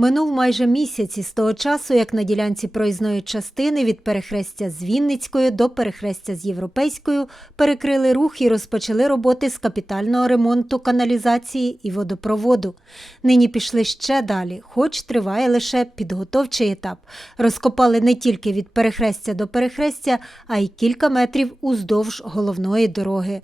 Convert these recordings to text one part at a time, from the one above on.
Минув майже місяць із того часу, як на ділянці проїзної частини від перехрестя з Вінницькою до перехрестя з Європейською перекрили рух і розпочали роботи з капітального ремонту каналізації і водопроводу. Нині пішли ще далі, хоч триває лише підготовчий етап. Розкопали не тільки від перехрестя до перехрестя, а й кілька метрів уздовж головної дороги.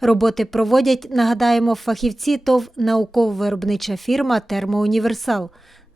Роботи проводять, нагадаємо, фахівці ТОВ науково-виробнича фірма Термоуніверсал.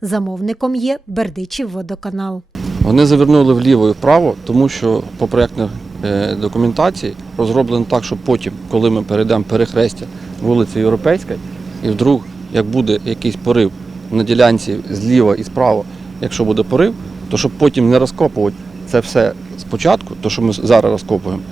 Замовником є Бердичів водоканал. Вони завернули вліво і вправо, тому що по проєктній е, документації розроблено так, що потім, коли ми перейдемо перехрестя вулиці Європейська, і вдруг, як буде якийсь порив на ділянці зліва і справа, якщо буде порив, то щоб потім не розкопувати це все спочатку, то що ми зараз розкопуємо,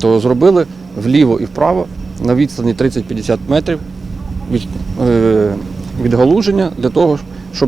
то зробили вліво і вправо на відстані 30-50 метрів від, е, відгалуження для того, щоб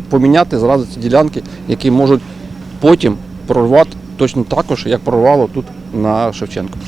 поміняти зразу ці ділянки, які можуть потім прорвати точно також, як прорвало тут на Шевченко.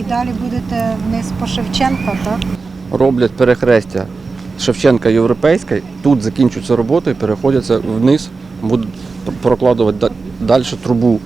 І далі будете вниз по Шевченка, так? Роблять перехрестя Шевченка Європейська, тут закінчуються роботи і переходяться вниз, будуть прокладувати далі трубу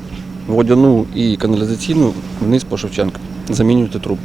водяну і каналізаційну вниз по Шевченка, замінювати трубу.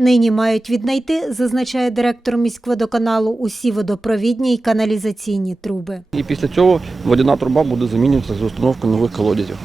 Нині мають віднайти, зазначає директор міськводоканалу, усі водопровідні і каналізаційні труби. І після цього водяна труба буде замінюватися з установкою нових колодязів.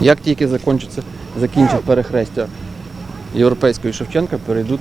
Як тільки закінчиться, закінчить перехрестя Європейської Шевченка, перейдуть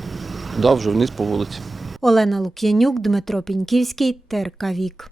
туди вже вниз по вулиці. Олена Лук'янюк, Дмитро Піньківський, ТРК Вік.